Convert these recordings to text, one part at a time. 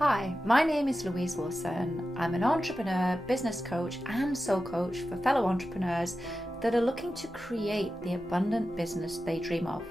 Hi, my name is Louise Wilson. I'm an entrepreneur, business coach, and soul coach for fellow entrepreneurs that are looking to create the abundant business they dream of.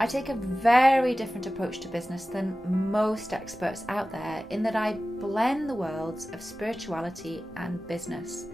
I take a very different approach to business than most experts out there in that I blend the worlds of spirituality and business.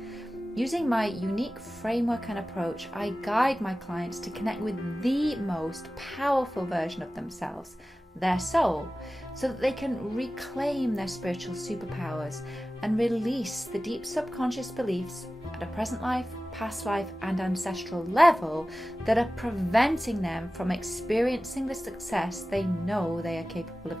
Using my unique framework and approach, I guide my clients to connect with the most powerful version of themselves, their soul, so that they can reclaim their spiritual superpowers and release the deep subconscious beliefs at a present life, past life, and ancestral level that are preventing them from experiencing the success they know they are capable of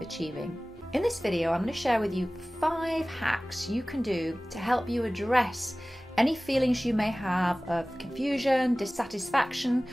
achieving. In this video, I'm going to share with you five hacks you can do to help you address any feelings you may have of confusion, dissatisfaction,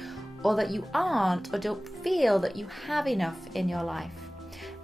or that you aren't or don't feel that you have enough in your life.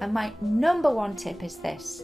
And my number one tip is this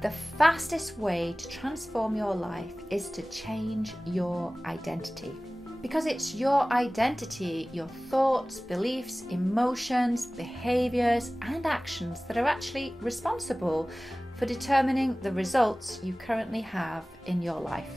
the fastest way to transform your life is to change your identity. Because it's your identity, your thoughts, beliefs, emotions, behaviors, and actions that are actually responsible for determining the results you currently have in your life.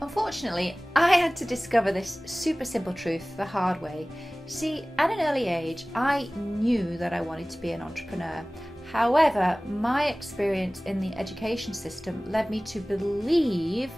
Unfortunately, I had to discover this super simple truth the hard way. See, at an early age, I knew that I wanted to be an entrepreneur. However, my experience in the education system led me to believe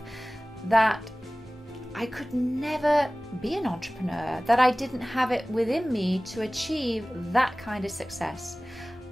that I could never be an entrepreneur, that I didn't have it within me to achieve that kind of success.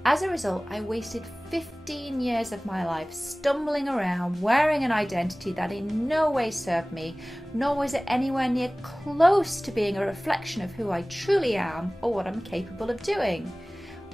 As a result, I wasted 15 years of my life stumbling around wearing an identity that in no way served me, nor was it anywhere near close to being a reflection of who I truly am or what I'm capable of doing.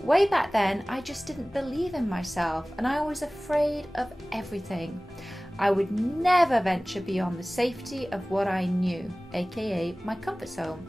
Way back then, I just didn't believe in myself and I was afraid of everything. I would never venture beyond the safety of what I knew, aka my comfort zone.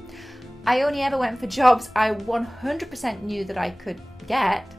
I only ever went for jobs I 100% knew that I could get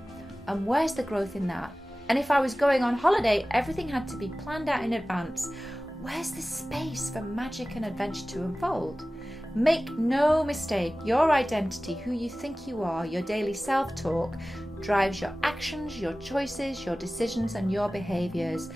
and where's the growth in that? And if I was going on holiday, everything had to be planned out in advance. Where's the space for magic and adventure to unfold? Make no mistake, your identity, who you think you are, your daily self talk, drives your actions, your choices, your decisions, and your behaviours.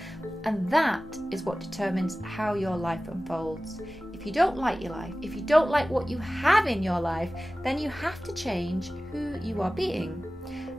And that is what determines how your life unfolds. If you don't like your life, if you don't like what you have in your life, then you have to change who you are being.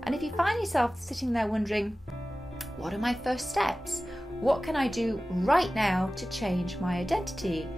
And if you find yourself sitting there wondering, what are my first steps? What can I do right now to change my identity?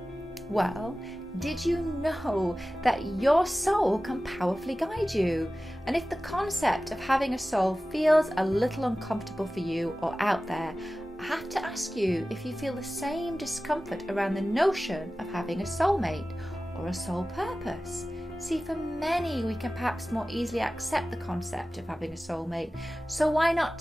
Well, did you know that your soul can powerfully guide you? And if the concept of having a soul feels a little uncomfortable for you or out there, I have to ask you if you feel the same discomfort around the notion of having a soulmate or a soul purpose. See, for many, we can perhaps more easily accept the concept of having a soulmate. So, why not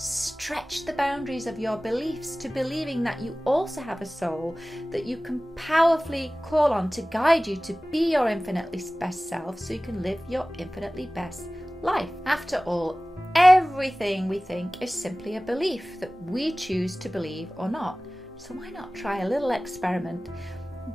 stretch the boundaries of your beliefs to believing that you also have a soul that you can powerfully call on to guide you to be your infinitely best self so you can live your infinitely best life? After all, everything we think is simply a belief that we choose to believe or not. So, why not try a little experiment?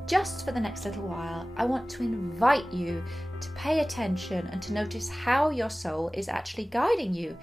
Just for the next little while, I want to invite you to pay attention and to notice how your soul is actually guiding you.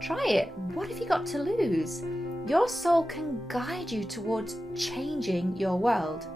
Try it. What have you got to lose? Your soul can guide you towards changing your world.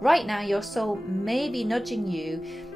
Right now, your soul may be nudging you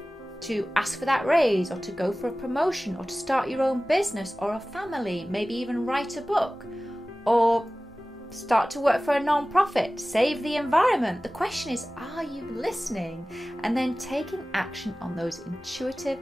to ask for that raise or to go for a promotion or to start your own business or a family, maybe even write a book or start to work for a non-profit, save the environment. The question is, are you listening? And then taking action on those intuitive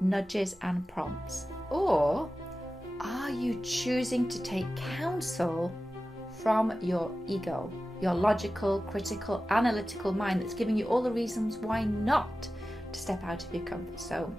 nudges and prompts. Or are you choosing to take counsel from your ego, your logical, critical, analytical mind that's giving you all the reasons why not to step out of your comfort zone?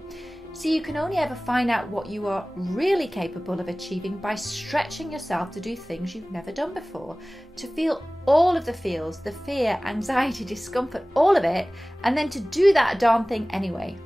So you can only ever find out what you are really capable of achieving by stretching yourself to do things you've never done before, to feel all of the feels, the fear, anxiety, discomfort, all of it, and then to do that darn thing anyway.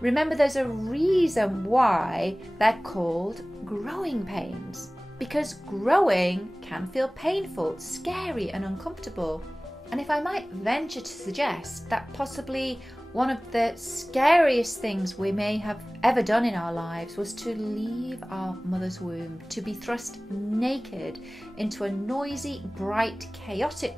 Remember, there's a reason why they're called growing pains. Because growing can feel painful, scary, and uncomfortable. And if I might venture to suggest that possibly one of the scariest things we may have ever done in our lives was to leave our mother's womb, to be thrust naked into a noisy, bright, chaotic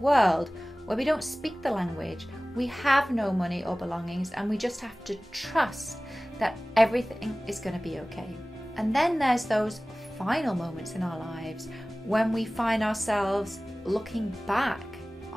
world where we don't speak the language, we have no money or belongings, and we just have to trust that everything is going to be okay. And then there's those final moments in our lives when we find ourselves looking back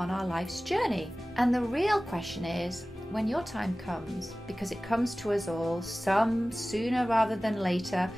on our life's journey. And the real question is when your time comes, because it comes to us all, some sooner rather than later,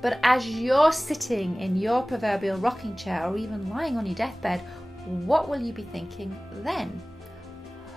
but as you're sitting in your proverbial rocking chair or even lying on your deathbed, what will you be thinking then?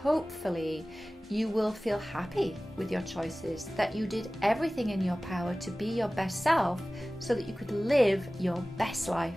Hopefully, you will feel happy with your choices, that you did everything in your power to be your best self so that you could live your best life.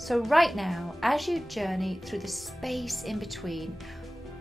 So, right now, as you journey through the space in between,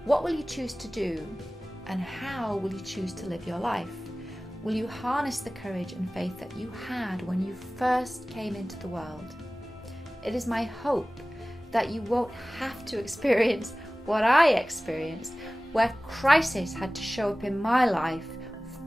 what will you choose to do and how will you choose to live your life? Will you harness the courage and faith that you had when you first came into the world? It is my hope that you won't have to experience what I experienced, where crisis had to show up in my life,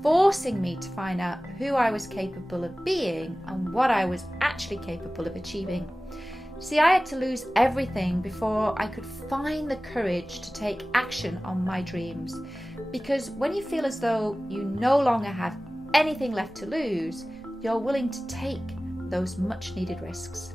forcing me to find out who I was capable of being and what I was actually capable of achieving. See, I had to lose everything before I could find the courage to take action on my dreams. Because when you feel as though you no longer have anything left to lose, you're willing to take those much needed risks.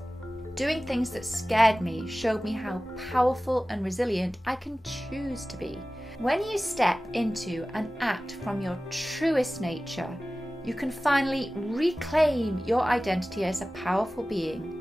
Doing things that scared me showed me how powerful and resilient I can choose to be. When you step into and act from your truest nature, you can finally reclaim your identity as a powerful being.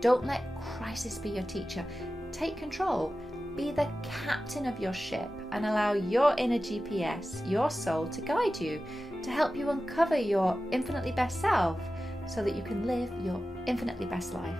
Don't let crisis be your teacher. Take control. Be the captain of your ship and allow your inner GPS, your soul, to guide you, to help you uncover your infinitely best self so that you can live your infinitely best life.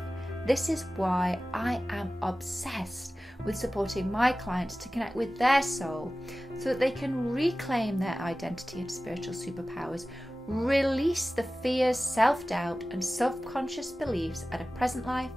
This is why I am obsessed with supporting my clients to connect with their soul so that they can reclaim their identity and spiritual superpowers, release the fears, self doubt, and subconscious beliefs at a present life,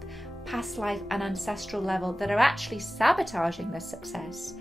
past life, and ancestral level that are actually sabotaging their success,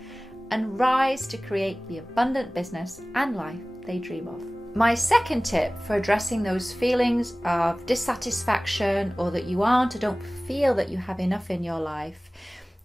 and rise to create the abundant business and life they dream of. My second tip for addressing those feelings of dissatisfaction or that you aren't or don't feel that you have enough in your life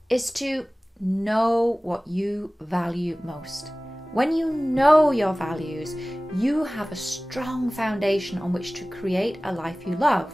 is to know what you value most. When you know your values, you have a strong foundation on which to create a life you love.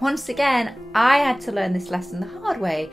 Once again, I had to learn this lesson the hard way.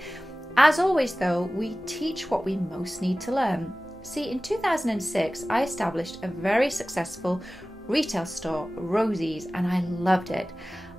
As always, though, we teach what we most need to learn. See, in 2006, I established a very successful retail store, Rosie's, and I loved it.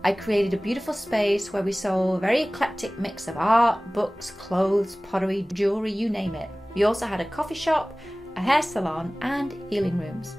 I created a beautiful space where we sold a very eclectic mix of art, books, clothes, pottery, jewellery, you name it. We also had a coffee shop, a hair salon, and healing rooms.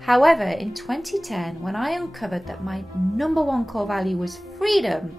However, in 2010, when I uncovered that my number one core value was freedom,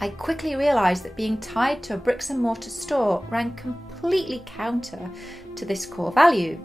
I quickly realised that being tied to a bricks and mortar store ran completely counter to this core value.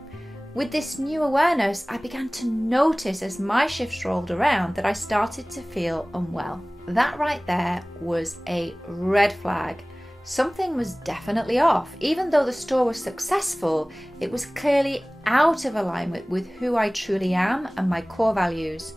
With this new awareness, I began to notice as my shifts rolled around that I started to feel unwell. That right there was a red flag. Something was definitely off. Even though the store was successful, it was clearly out of alignment with who I truly am and my core values.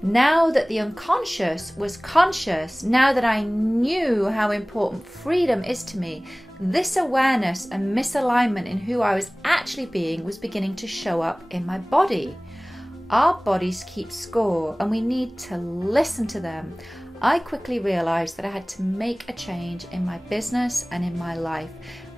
Now that the unconscious was conscious, now that I knew how important freedom is to me, this awareness and misalignment in who I was actually being was beginning to show up in my body. Our bodies keep score and we need to listen to them. I quickly realized that I had to make a change in my business and in my life.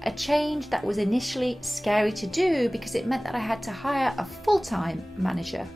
A change that was initially scary to do because it meant that I had to hire a full time manager.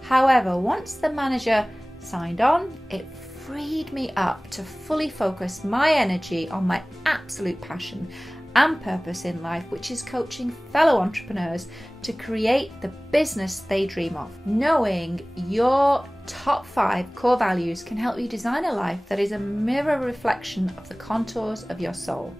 However, once the manager signed on, it freed me up to fully focus my energy on my absolute passion and purpose in life, which is coaching fellow entrepreneurs to create the business they dream of. Knowing your top five core values can help you design a life that is a mirror reflection of the contours of your soul.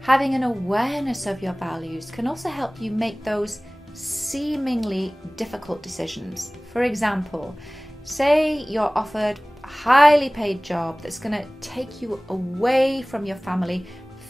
Having an awareness of your values can also help you make those seemingly difficult decisions. For example, say you're offered a highly paid job that's going to take you away from your family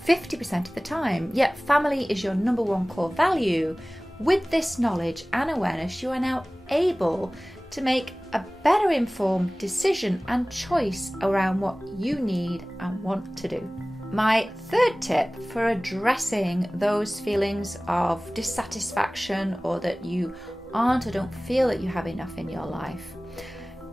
50% of the time, yet family is your number one core value, with this knowledge and awareness, you are now able to make a better informed decision and choice around what you need and want to do. My third tip for addressing those feelings of dissatisfaction or that you aren't or don't feel that you have enough in your life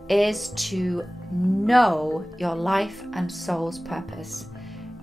is to know your life and soul's purpose.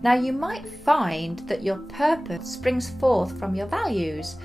Now, you might find that your purpose springs forth from your values.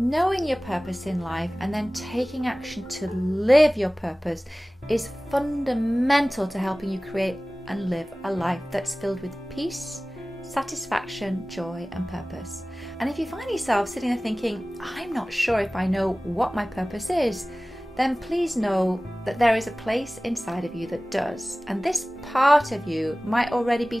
Knowing your purpose in life and then taking action to live your purpose is fundamental to helping you create and live a life that's filled with peace, satisfaction, joy, and purpose. And if you find yourself sitting there thinking, I'm not sure if I know what my purpose is, then please know that there is a place inside of you that does. And this part of you might already be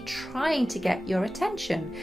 trying to get your attention,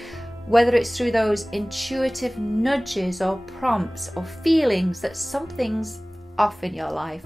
whether it's through those intuitive nudges or prompts or feelings that something's off in your life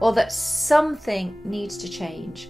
or that something needs to change.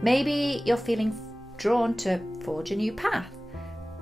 Maybe you're feeling drawn to forge a new path.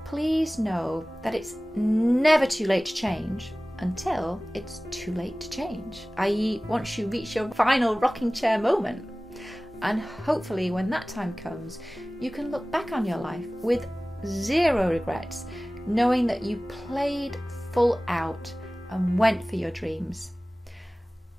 Please know that it's never too late to change until it's too late to change, i.e., once you reach your final rocking chair moment. And hopefully, when that time comes, you can look back on your life with zero regrets, knowing that you played full out and went for your dreams.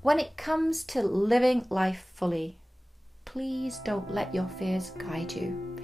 When it comes to living life fully, please don't let your fears guide you.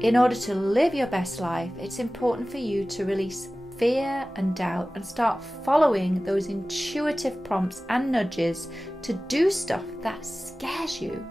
In order to live your best life, it's important for you to release fear and doubt and start following those intuitive prompts and nudges to do stuff that scares you.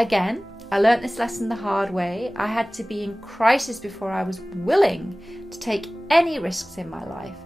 Again, I learnt this lesson the hard way. I had to be in crisis before I was willing to take any risks in my life.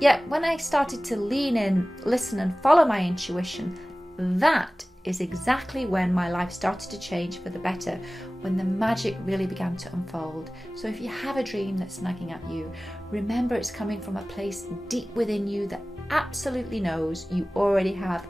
Yet, when I started to lean in, listen, and follow my intuition, that is exactly when my life started to change for the better, when the magic really began to unfold. So if you have a dream that's nagging at you, remember it's coming from a place deep within you that absolutely knows you already have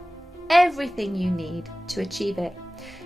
everything you need to achieve it.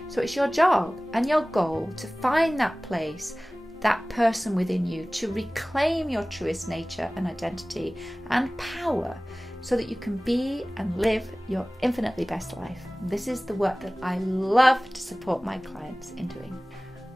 So it's your job and your goal to find that place, that person within you, to reclaim your truest nature and identity and power so that you can be and live your infinitely best life. This is the work that I love to support my clients in doing.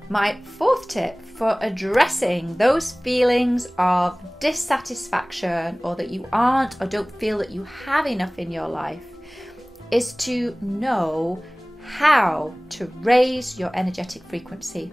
My fourth tip for addressing those feelings of dissatisfaction or that you aren't or don't feel that you have enough in your life is to know how to raise your energetic frequency.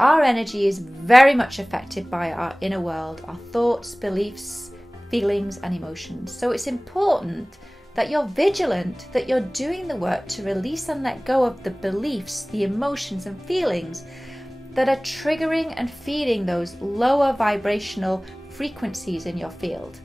Our energy is very much affected by our inner world, our thoughts, beliefs, feelings, and emotions. So it's important that you're vigilant, that you're doing the work to release and let go of the beliefs, the emotions, and feelings that are triggering and feeding those lower vibrational frequencies in your field.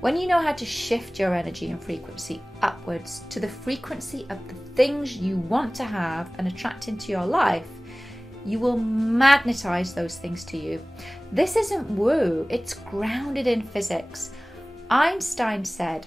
When you know how to shift your energy and frequency upwards to the frequency of the things you want to have and attract into your life, you will magnetize those things to you. This isn't woo, it's grounded in physics. Einstein said,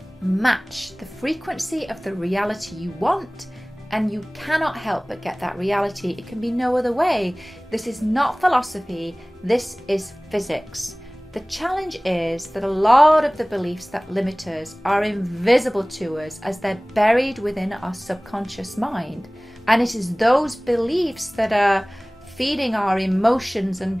match the frequency of the reality you want, and you cannot help but get that reality. It can be no other way. This is not philosophy, this is physics. The challenge is that a lot of the beliefs that limit us are invisible to us as they're buried within our subconscious mind. And it is those beliefs that are feeding our emotions and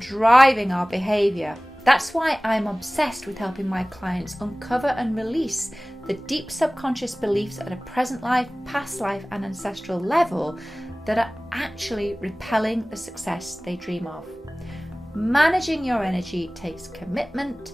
driving our behavior. That's why I'm obsessed with helping my clients uncover and release the deep subconscious beliefs at a present life, past life, and ancestral level that are actually repelling the success they dream of. Managing your energy takes commitment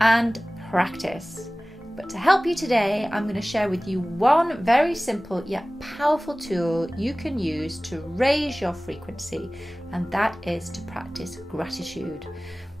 and practice. But to help you today, I'm going to share with you one very simple yet powerful tool you can use to raise your frequency, and that is to practice gratitude.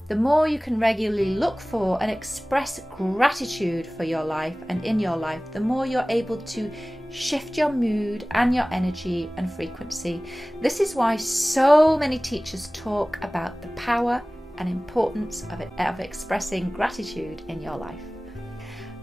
The more you can regularly look for and express gratitude for your life and in your life, the more you're able to shift your mood and your energy and frequency. This is why so many teachers talk about the power and importance of, it, of expressing gratitude in your life.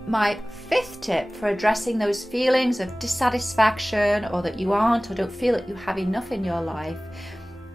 My fifth tip for addressing those feelings of dissatisfaction or that you aren't or don't feel that you have enough in your life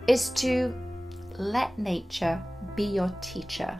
is to let nature be your teacher.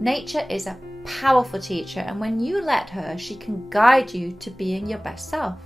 Nature is a powerful teacher, and when you let her, she can guide you to being your best self.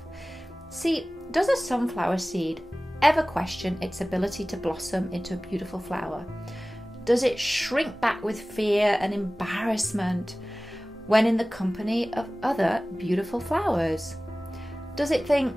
See, does a sunflower seed ever question its ability to blossom into a beautiful flower? Does it shrink back with fear and embarrassment when in the company of other beautiful flowers? Does it think,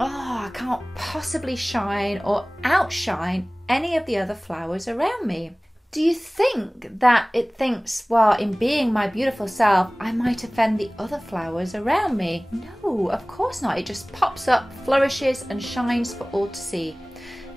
oh, I can't possibly shine or outshine any of the other flowers around me? Do you think that it thinks, well, in being my beautiful self, I might offend the other flowers around me? No, of course not. It just pops up, flourishes, and shines for all to see.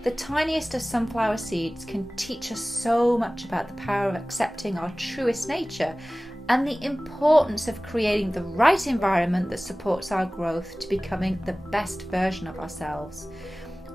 The tiniest of sunflower seeds can teach us so much about the power of accepting our truest nature and the importance of creating the right environment that supports our growth to becoming the best version of ourselves.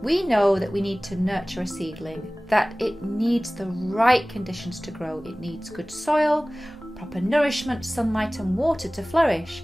We know that we need to nurture a seedling, that it needs the right conditions to grow. It needs good soil, proper nourishment, sunlight, and water to flourish.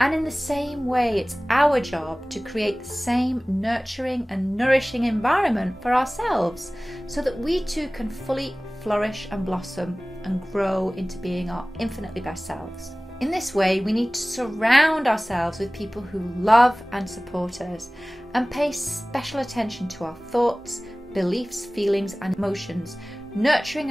And in the same way, it's our job to create the same nurturing and nourishing environment for ourselves so that we too can fully flourish and blossom and grow into being our infinitely best selves. In this way, we need to surround ourselves with people who love and support us and pay special attention to our thoughts, beliefs, feelings, and emotions, nurturing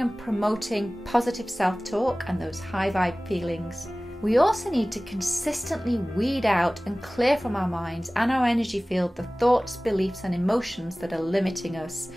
and promoting positive self talk and those high vibe feelings. We also need to consistently weed out and clear from our minds and our energy field the thoughts, beliefs, and emotions that are limiting us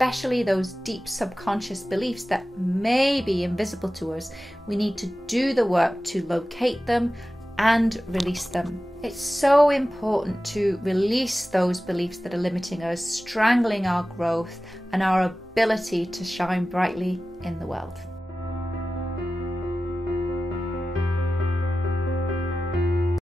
especially those deep subconscious beliefs that may be invisible to us. We need to do the work to locate them and release them. It's so important to release those beliefs that are limiting us, strangling our growth and our ability to shine brightly in the world.